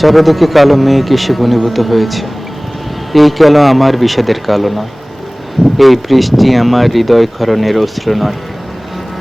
চারদিকে কালো মেঘ এসে ঘনীভূত হয়েছে। এই কালো আমার বিষাদের কালো নয়। এই বৃষ্টি আমার হৃদয় ক্ষরণের অস্ত্র নয়।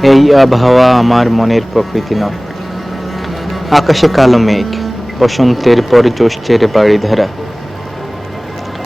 এই আবহাওয়া আমার মনের প্রকৃতি নয়। আকাশে কালো মেঘ, বসন্তের পর জ্যৈষ্ঠের বাড়িধারা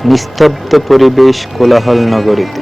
নিস্তব্ধ পরিবেশ কোলাহল নগরীতে।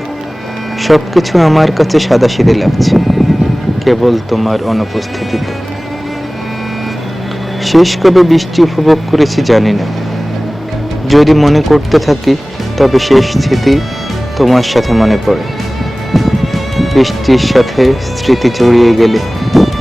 সবকিছু আমার কাছে সাদাসিধে লাগছে। কেবল তোমার অনুপস্থিতিতে। শেষ কবে বৃষ্টি উপভোগ করেছি জানি না। যদি মনে করতে থাকি, তবে শেষ স্মৃতি তোমার সাথে মনে পড়ে। বৃষ্টির সাথে স্মৃতি জড়িয়ে গেলে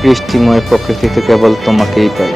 বৃষ্টিময় প্রকৃতিতে কেবল তোমাকেই পাই।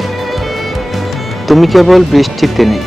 তুমি কেবল বৃষ্টিতে নেই,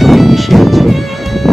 তুমি মিশে আছো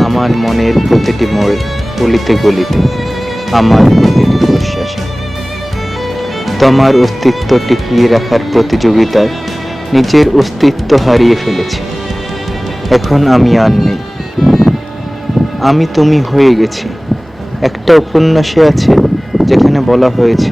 আমার মনের প্রতিটি মোড়ে গলিতে গলিতে, আমার প্রতিটি প্রশ্বাসে। তোমার অস্তিত্ব টিকিয়ে রাখার প্রতিযোগিতায় নিজের অস্তিত্ব হারিয়ে ফেলেছি। এখন আমি আর নেই। আমি তুমি হয়ে গেছি। একটা উপন্যাসে আছে যেখানে বলা হয়েছে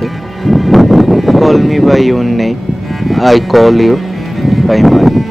call me by your name I call you by mine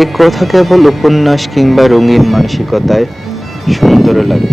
এ কথা কেবল উপন্যাস কিংবা রঙিন মানসিকতায় সুন্দর লাগে।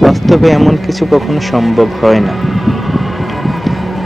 বাস্তবে এমন কিছু কখনো সম্ভব হয় না।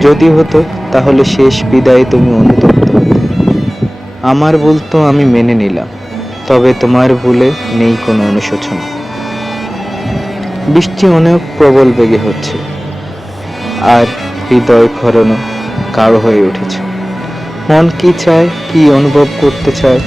যদি হতো, তাহলে শেষ বিদায়ে তুমি অনুতপ্ত আমার ভুল তো আমি মেনে নিলাম, তবে তোমার ভুলে নেই কোনো অনুশোচনা। বৃষ্টি অনেক প্রবল বেগে হচ্ছে, আর হৃদয় খরণও কারও হয়ে উঠেছে। মন কি চায়, কি অনুভব করতে চায়,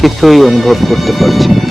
কিছুই অনুভব করতে পারছে না।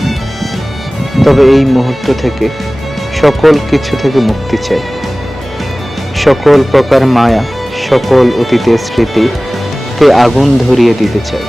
তবে এই মুহূর্ত থেকে সকল কিছু থেকে মুক্তি চাই। সকল প্রকার মায়া, সকল অতীতের স্মৃতিতে আগুন ধরিয়ে দিতে চাই।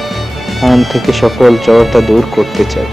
মন থেকে সকল জড়তা দূর করতে চাই।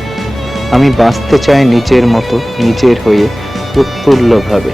আমি বাঁচতে চাই নিজের মতো, নিজের হয়ে, উৎফুল্লভাবে।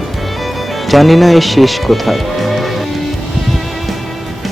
জানি না এই শেষ কোথায়।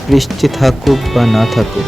বৃষ্টি থাকুক বা না থাকুক,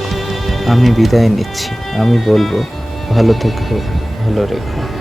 আমি বিদায় নিচ্ছি। আমি বলব, ভালো থেকো, ভালো রেখো।